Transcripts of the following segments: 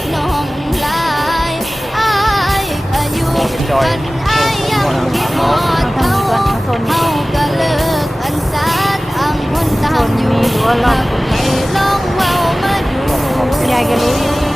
ับน้องลายอายอายุกันอายยังคิดหมดเขาเขาก็เลิกอันสาดอังคนตามอยู่ไม่ลองเว้ามาอยู่ยายก็รู้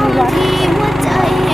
ที่หัวใจ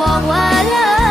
บอกว่าเลิ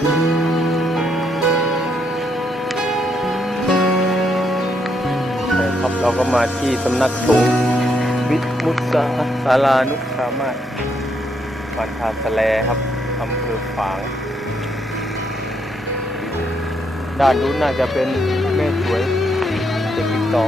ครับเราก็มาที่สำนักสงฆ์วิมุตตาสารานุสามาตมันทาสแลครับอำเภอฝาง ด้านนู้นน่าจะเป็นแม่สวยเจ็บอีกต่อ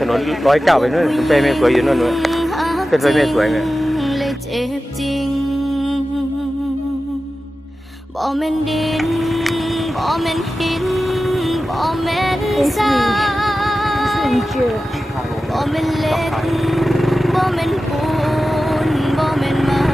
ถนนร้อยเก้าไปนู่นเป็นแม่สวยอยู่นู่นนู่นเป็นไปแม่สวยไง่แม่นดินบ่แม่นหินบ่แม่นซากบ่แม่นเล็กบ่แม่นปูนบ่แม่นไม้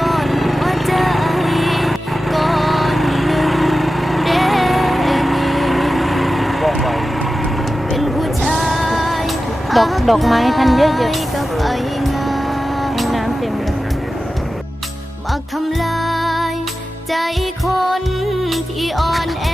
ก่อนว่าใจก่อนหนึ่งเดนี้เป็นผู้ชายดอกดอกไม้ท่านเยอะๆแห้น้ำเต็มเลย มักทำลายใจคนที่อ่อนแอ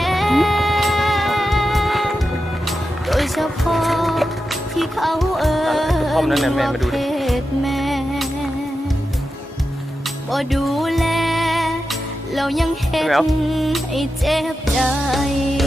โดยเฉพาะที่เขาเอ่ยท่อมนั่นน่ะแม่มาดูดิเพศแม่บ่ดูแล เรายังเห็นไหมครับให้เจ็บใจ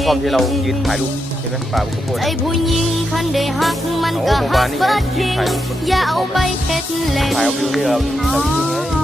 ท่อมที่เรายืนถ่ายรูปเห็นไหมป่าบุกโบนใจผู้หญิงคันได้หักมันโอ้ก็หักเบิดทิ้งถ่ายรูปอย่าเอาไปเฮ็ดเล่น ถ่ายเอาวิวที่เราเรายิงไง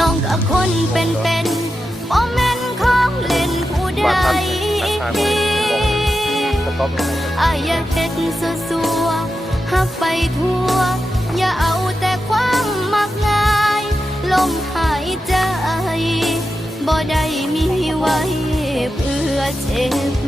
น้องกับคนเป็นเป็นบ่แม่นของเล่นผู้ใดอายอย่าเฮ็ดสัวๆหักไปทั่ว อย่าเอาแต่ความมักง่าย ลมหายใจบ่ได้มีไว้เพื่อเจ็บ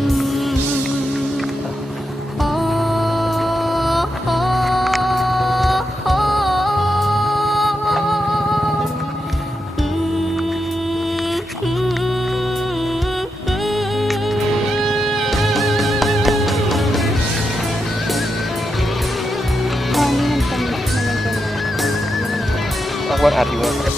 วันอัดอยู่นะ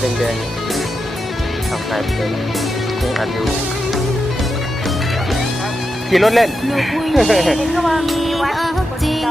แดงแดงๆทำหายไปเลยนะยังอัดอยู่ขี่รถเล่นลูกผู้หญิงเห็นก็ว่ามีวัดจริง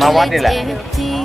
มาวัดนี่แหละเจ็บจริง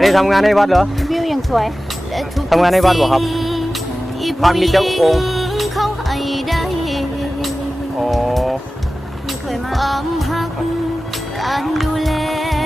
นี่ทำงานในวัดเหรอวิวอย่างสวยและทุกทำงานในวัดเหรอครับที่วัดมีเจ้าองค์เขาให้ได้อ๋อวิวสวยมากความหักการดูแล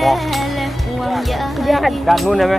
บอกและห่วงใยด้านนู้นได้ไหม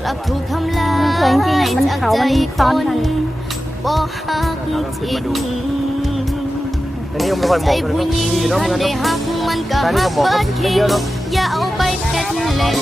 กลับถูกทำลายมันสวยจริงๆอะมันเขามันซ้อนกันบ่หักทิ้งอันนี้ก็ไม่ค่อยเหใจมาะเลยผู้เนาะหญิงดีเนาะคันเหมือนกันได้เนาะหักมันก็แต่นี่หัก็กบอกเบิว่าดไม่ทิ้งเยอะเนอะอย่าเอาไปเฮ็ดเล่น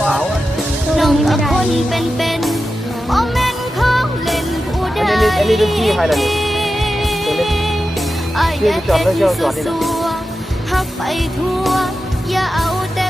ขาวน้องกับคนเป็นเป็นๆบ่แม่นของเล่นผู้ใดอันนี้อันนี้เป็นที่ใครล่ะเนี่ยตัวเล็กอายที่อย่าจอดแล้วเฮ็เที่ยวจอดนี่ดสัน่ะวๆหักไปทั่วอย่าเอาแต่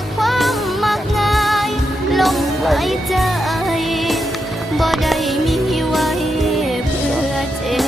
มหายใจบ่ได้มีไว้เพื่อเจ็บ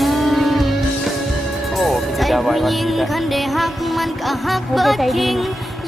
โอ้พิใจจารณาไว้ผู้วันหญิงนี้จ้ะคันได้หักมันก็หักเบิดทิ้ง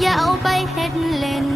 อย่าเอาไปเฮ็ดเล่น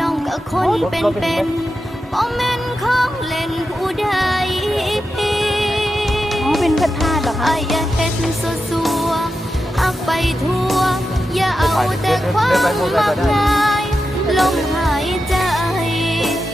น้องกับคนเป็นเป็นบ่แม่นของเล่นผู้ใด อ๋อเป็นพระธาตุเหรอคะ อายอย่าเฮ็ดสัวๆหักไปทั่ว อย่าเอาแต่ความมักง่าย ลมหายใจ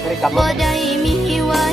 ไม่ได้กลับรบ่ถได้มีไว้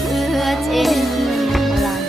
เพื่อเจ็บ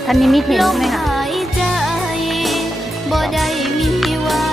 ท่านนิมิตเห็นลมไหมคะหายใจบ่ได้มีไว้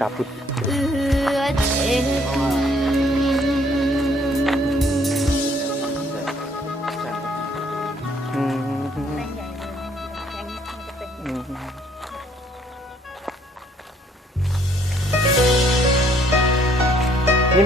กลับพุทธ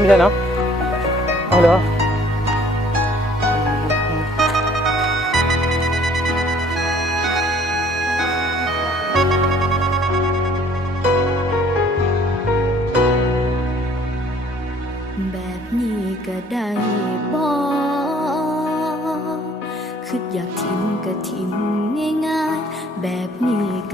นี่ไม่ใ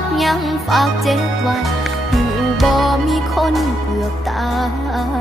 กยังฝากเจ็บวันหูบ่มีคนเกือบตา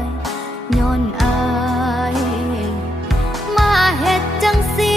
ยย้อนอายมาเฮ็ดจังสิ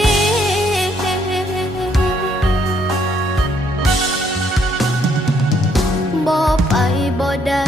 บ่ไปบ่ได้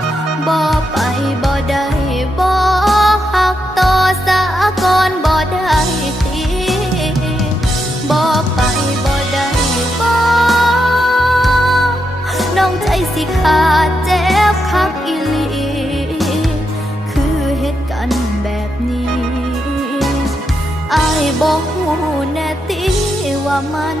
มัน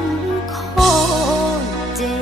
โคตรเจ็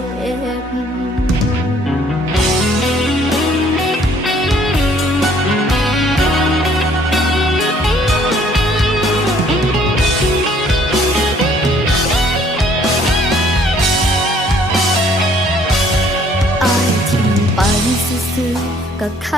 สือก็ใคร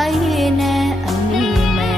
แน่อันนี้แม่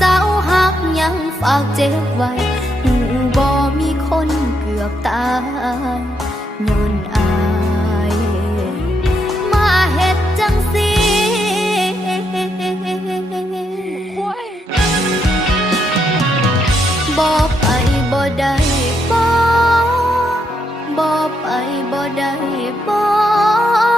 สาวหักยังฝากเจ็บไว้ อกตายย้อน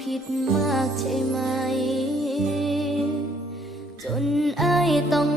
ผิดมากใช่ไหม จนไอต้อง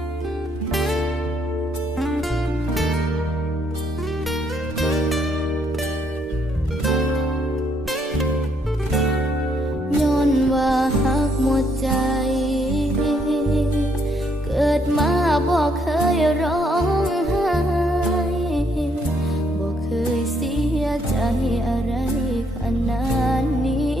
นานนี้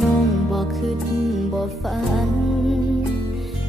น้องบอกขึ้นบอกฝัน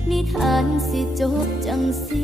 นิทานสิจบจังสิ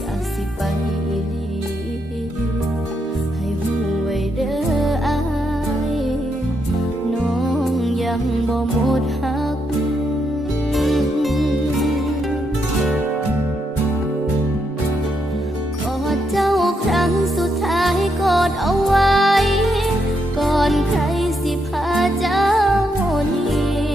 อยากสิไปอีหลีให้หูไว้เด้ออาย น้องยังบ่หมด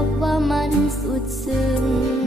ับว่ามันสุดซึ้ง